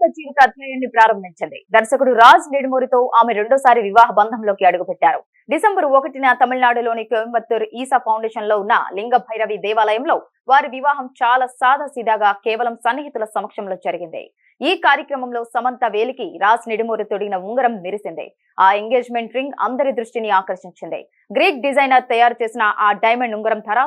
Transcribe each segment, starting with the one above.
కొత్త జీవిత అధ్యాయాన్ని ప్రారంభించింది దర్శకుడు రాజ్ నిడుమూరితో ఆమె రెండోసారి వివాహ బంధంలోకి అడుగుపెట్టారు. డిసెంబర్ ఒకటిన తమిళనాడులోని కోయంబత్తూర్ ఈసా ఫౌండేషన్లో ఉన్న లింగ భైరవి దేవాలయంలో వారి వివాహం చాలా సాదాసీదాగా కేవలం సన్నిహితుల సమక్షంలో జరిగింది. ఈ కార్యక్రమంలో సమంత వేలికి రాజ్ నిడుమూరి తొడిగిన ఉంగరం మెరిసింది. ఆ ఎంగేజ్మెంట్ రింగ్ అందరి దృష్టిని ఆకర్షించింది. గ్రీక్ డిజైనర్ తయారు చేసిన ఆ డైమండ్ ఉంగరం ధర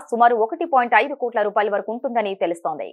సుమారు ఒకటి పాయింట్ ఐదు కోట్ల రూపాయల వరకు ఉంటుందని తెలుస్తోంది.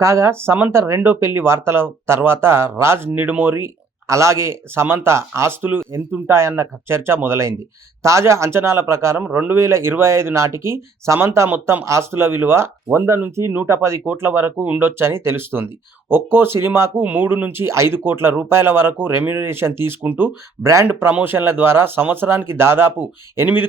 కాగా సమంత రెండో పెళ్ళి వార్తల తర్వాత రాజ్ నిడుమోరి అలాగే సమంత ఆస్తులు ఎంతుంటాయన్న చర్చ మొదలైంది. తాజా అంచనాల ప్రకారం రెండు వేల ఇరవై ఐదు నాటికి సమంత మొత్తం ఆస్తుల విలువ వంద నుంచి నూట పది కోట్ల వరకు ఉండొచ్చని తెలుస్తుంది. ఒక్కో సినిమాకు మూడు నుంచి ఐదు కోట్ల రూపాయల వరకు రెమ్యునరేషన్ తీసుకుంటూ బ్రాండ్ ప్రమోషన్ల ద్వారా సంవత్సరానికి దాదాపు ఎనిమిది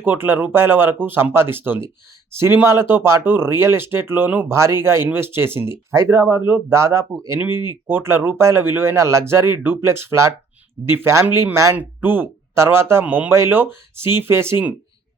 కోట్ల రూపాయల వరకు సంపాదిస్తోంది. సినిమాలతో పాటు రియల్ ఎస్టేట్లోనూ భారీగా ఇన్వెస్ట్ చేసింది. హైదరాబాద్లో దాదాపు ఎనిమిది కోట్ల రూపాయల విలువైన luxury duplex flat the family man two తర్వాత ముంబైలో సీ ఫేసింగ్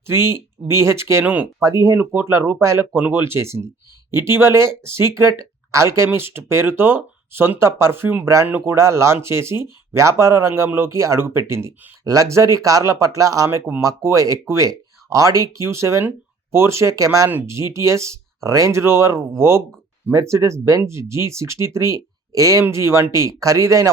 త్రీ బీహెచ్కేను పదిహేను కోట్ల రూపాయలకు కొనుగోలు చేసింది. ఇటీవలే సీక్రెట్ ఆల్కెమిస్ట్ పేరుతో సొంత పర్ఫ్యూమ్ బ్రాండ్ను కూడా లాంచ్ చేసి వ్యాపార రంగంలోకి అడుగుపెట్టింది. లగ్జరీ కార్ల పట్ల ఆమెకు మక్కువ ఎక్కువే. Audi Q seven Porsche Cayman GTS Range Rover Vogue Mercedes Benz G sixty three AMG వంటి ఖరీదైన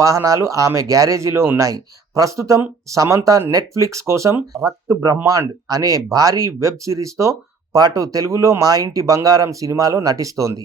వాహనాలు ఆమె గ్యారేజీలో ఉన్నాయి. ప్రస్తుతం సమంత నెట్ఫ్లిక్స్ కోసం రక్త్ బ్రహ్మాండ్ అనే భారీ వెబ్ సిరీస్తో పాటు తెలుగులో మా ఇంటి బంగారం సినిమాలో నటిస్తోంది.